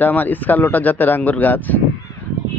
এটা আমার স্কারলোটা জাতের আঙ্গুর গাছ।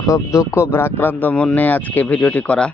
খুব দুঃখ, ভ্রাক্রান্ত মনে আজকে ভিডিওটি করা।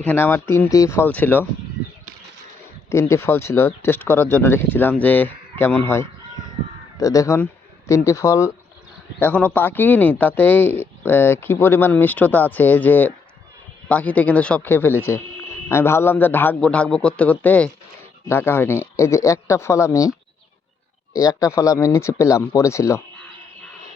এখানে আমার তিনটি ফল ছিল। তিনটি ফল ছিল। টেস্ট করার জন্য রেখেছিলাম যে কেমন হয়। তো দেখুন, তিনটি ফল এখনও পাকিনি তাতেই কি পরিমাণ মিষ্টতা আছে যে পাখিতে কিন্তু সব খেয়ে ফেলেছে। আমি ভাবলাম যে ঢাকবো ঢাকবো করতে করতে ঢাকা হয়নি। এই যে একটা ফল আমি, এই একটা ফল আমি নিচে পেলাম, পড়েছিল।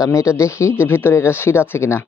তা আমি এটা দেখি যে ভিতরে এটা শিট আছে কিনা।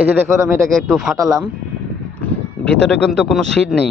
এই যে দেখুন আমি এটাকে একটু ফাটালাম। ভিতরে কিন্তু কোনো শিট নেই।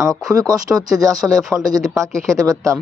আমার খুবই কষ্ট হচ্ছে যে আসলে ফলটা যদি পাকিয়ে খেতে পারতাম।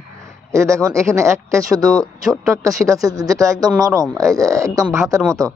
এই যে দেখুন, এখানে একটা শুধু ছোট্ট একটা শিট আছে যেটা একদম নরম, এই যে একদম ভাতের মতো।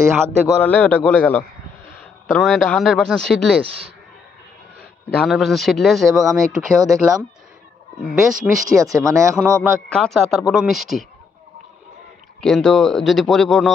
এই হাত দিয়ে গলালে ওটা গলে গেল। তার মানে এটা হান্ড্রেড পার্সেন্ট সিডলেস এটা হান্ড্রেড পার্সেন্ট সিডলেস এবং আমি একটু খেয়েও দেখলাম। বেশ মিষ্টি আছে মানে এখনও আপনার কাঁচা, তারপরেও মিষ্টি। কিন্তু যদি পরিপূর্ণ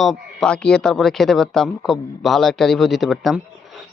পাকিয়ে তারপরে খেতে পারতাম, খুব ভালো একটা রিভিউ দিতে পারতাম।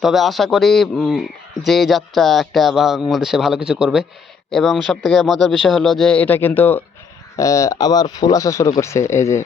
তবে আশা করি যে জাতটা একটা বাংলাদেশে ভালো কিছু করবে। এবং সব থেকে মজার বিষয় হলো যে, এটা কিন্তু আবার ফুল আসা শুরু করছে, এই যে।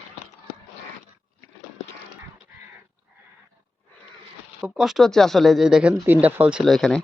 খুব কষ্ট হচ্ছে আসলে যে দেখেন, তিনটা ফল ছিল এখানে।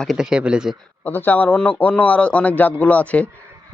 পাখিতে খেয়ে ফেলেছে। অথচ আমার অন্য অন্য আরও অনেক জাতগুলো আছে,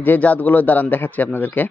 যে জাতগুলো দাঁড়ান দেখাচ্ছি আপনাদেরকে।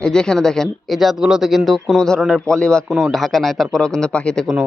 এই যে এখানে দেখেন, এই জাতগুলোতে কিন্তু কোনো ধরনের পলি বা কোনো ঢাকা নাই, তারপরেও কিন্তু পাখিতে কোনো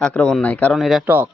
আক্রমণ নাই, কারণ এটা টক।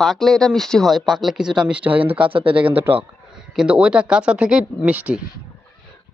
পাকলে এটা মিষ্টি হয়, পাকলে কিছুটা মিষ্টি হয়, কিন্তু কাঁচাতে এটা কিন্তু টক। কিন্তু ওইটা কাঁচা থেকেই মিষ্টি,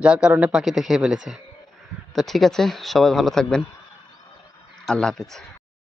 যার কারণে পাখিতে খেয়ে ফেলেছে। তো ঠিক আছে, সবাই ভালো থাকবেন। আল্লাহ হাফিজ।